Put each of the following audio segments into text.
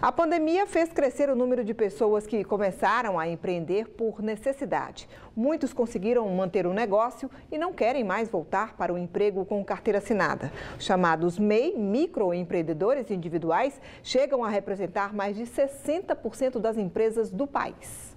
A pandemia fez crescer o número de pessoas que começaram a empreender por necessidade. Muitos conseguiram manter o negócio e não querem mais voltar para o emprego com carteira assinada. Chamados MEI, microempreendedores individuais, chegam a representar mais de 60% das empresas do país.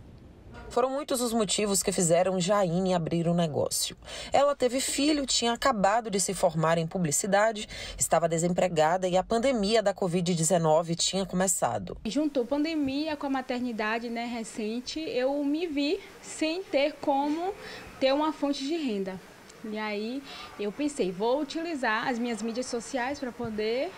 Foram muitos os motivos que fizeram Jaine abrir o um negócio. Ela teve filho, tinha acabado de se formar em publicidade, estava desempregada e a pandemia da Covid-19 tinha começado. Juntou pandemia com a maternidade né, recente, eu me vi sem ter como ter uma fonte de renda. E aí eu pensei, vou utilizar as minhas mídias sociais para poder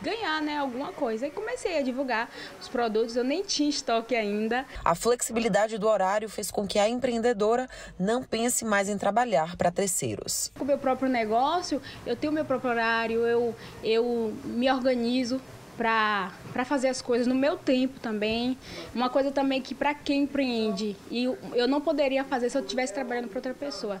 ganhar né, alguma coisa. E comecei a divulgar os produtos, eu nem tinha estoque ainda. A flexibilidade do horário fez com que a empreendedora não pense mais em trabalhar para terceiros. Com o meu próprio negócio, eu tenho meu próprio horário, eu, eu me organizo para fazer as coisas no meu tempo também. Uma coisa também que para quem empreende e eu não poderia fazer se eu estivesse trabalhando para outra pessoa.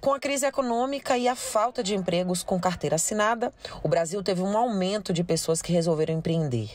Com a crise econômica e a falta de empregos com carteira assinada, o Brasil teve um aumento de pessoas que resolveram empreender.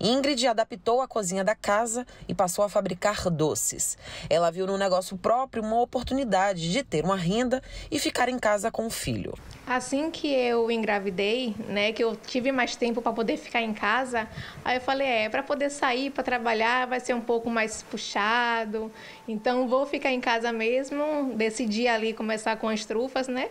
Ingrid adaptou a cozinha da casa e passou a fabricar doces. Ela viu no negócio próprio uma oportunidade de ter uma renda e ficar em casa com o filho. Assim que eu engravidei, né, que eu tive mais tempo para poder ficar em casa, aí eu falei, é, para poder sair para trabalhar vai ser um pouco mais puxado. Então vou ficar em casa mesmo, decidi ali começar com as trufas, né?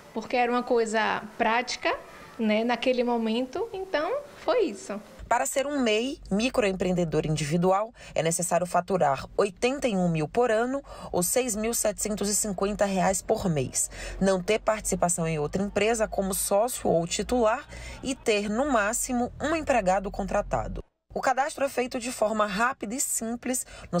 Porque era uma coisa prática, né, naquele momento. Então foi isso. Para ser um MEI, microempreendedor individual, é necessário faturar 81 mil por ano ou 6.750 reais por mês, não ter participação em outra empresa como sócio ou titular e ter, no máximo, um empregado contratado. O cadastro é feito de forma rápida e simples no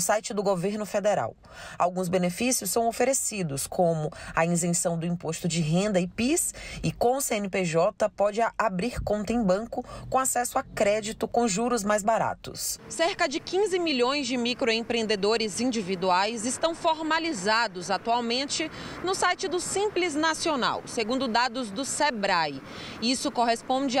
site do governo federal. Alguns benefícios são oferecidos, como a isenção do imposto de renda e PIS, e com o CNPJ pode abrir conta em banco com acesso a crédito com juros mais baratos. Cerca de 15 milhões de microempreendedores individuais estão formalizados atualmente no site do Simples Nacional, segundo dados do Sebrae. Isso corresponde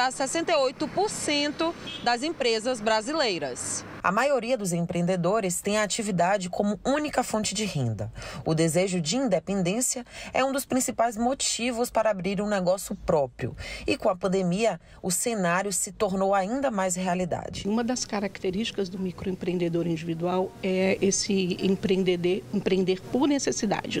a 68% das empresas brasileiras brasileiras. A maioria dos empreendedores tem a atividade como única fonte de renda. O desejo de independência é um dos principais motivos para abrir um negócio próprio. E com a pandemia, o cenário se tornou ainda mais realidade. Uma das características do microempreendedor individual é esse empreender, empreender por necessidade,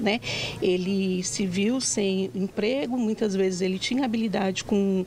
né? Ele se viu sem emprego, muitas vezes ele tinha habilidade com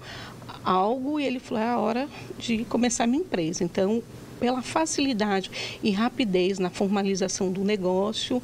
algo e ele falou: é a hora de começar minha empresa. Então, pela facilidade e rapidez na formalização do negócio,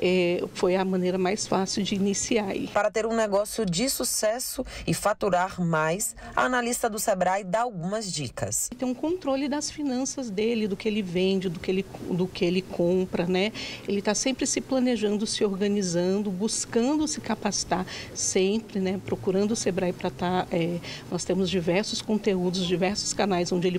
é, foi a maneira mais fácil de iniciar. Para ter um negócio de sucesso e faturar mais, a analista do Sebrae dá algumas dicas. Tem um controle das finanças dele, do que ele vende, do que ele, do que ele compra, né? Ele está sempre se planejando, se organizando, buscando se capacitar sempre, né? Procurando o Sebrae para estar. Tá, é, nós temos diversos conteúdos, diversos canais onde ele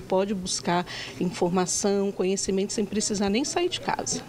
pode buscar informação, conhecimento sem precisar nem sair de casa.